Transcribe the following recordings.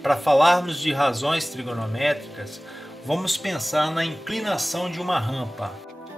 Para falarmos de razões trigonométricas, vamos pensar na inclinação de uma rampa.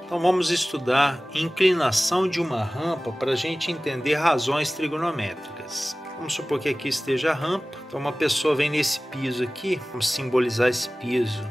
Então vamos estudar inclinação de uma rampa para a gente entender razões trigonométricas. Vamos supor que aqui esteja a rampa. Então uma pessoa vem nesse piso aqui, vamos simbolizar esse piso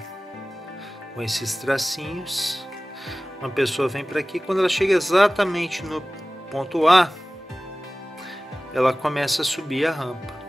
com esses tracinhos. Uma pessoa vem para aqui, quando ela chega exatamente no ponto A, ela começa a subir a rampa.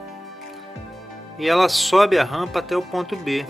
E ela sobe a rampa até o ponto B,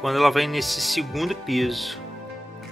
quando ela vai nesse segundo piso.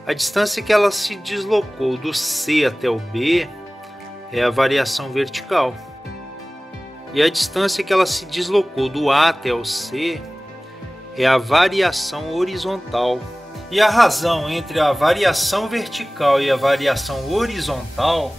A distância que ela se deslocou do C até o B é a variação vertical. E a distância que ela se deslocou do A até o C é a variação horizontal. E a razão entre a variação vertical e a variação horizontal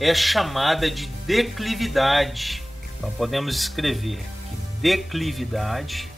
é chamada de declividade. Então podemos escrever que declividade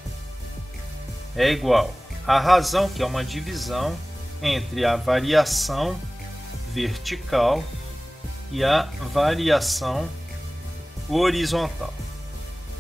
é igual a razão, que é uma divisão entre a variação vertical e a variação horizontal.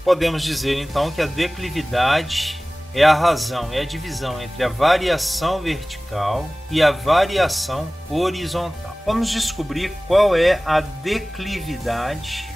Podemos dizer então que a declividade é a razão, é a divisão entre a variação vertical e a variação horizontal. Vamos descobrir qual é a declividade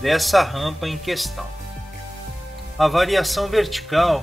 dessa rampa em questão. A variação vertical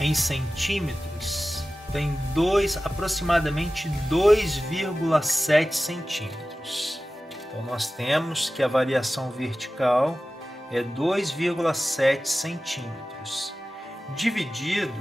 em centímetros tem dois, aproximadamente 2,7 centímetros. Então nós temos que a variação vertical é 2,7 centímetros dividido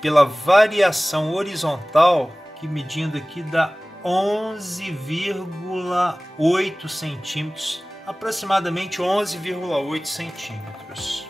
pela variação horizontal, que medindo aqui dá 11,8 centímetros, aproximadamente 11,8 centímetros.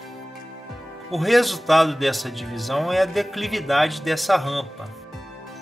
O resultado dessa divisão é a declividade dessa rampa.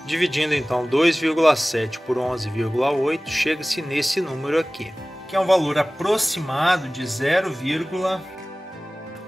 Dividindo então 2,7 por 11,8, chega-se nesse número aqui, que é um valor aproximado de 0,8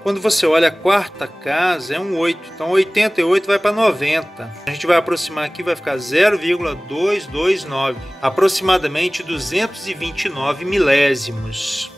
quando você olha a quarta casa, é um 8. Então 88 vai para 90. A gente vai aproximar aqui, vai ficar 0,229. Aproximadamente 229 milésimos.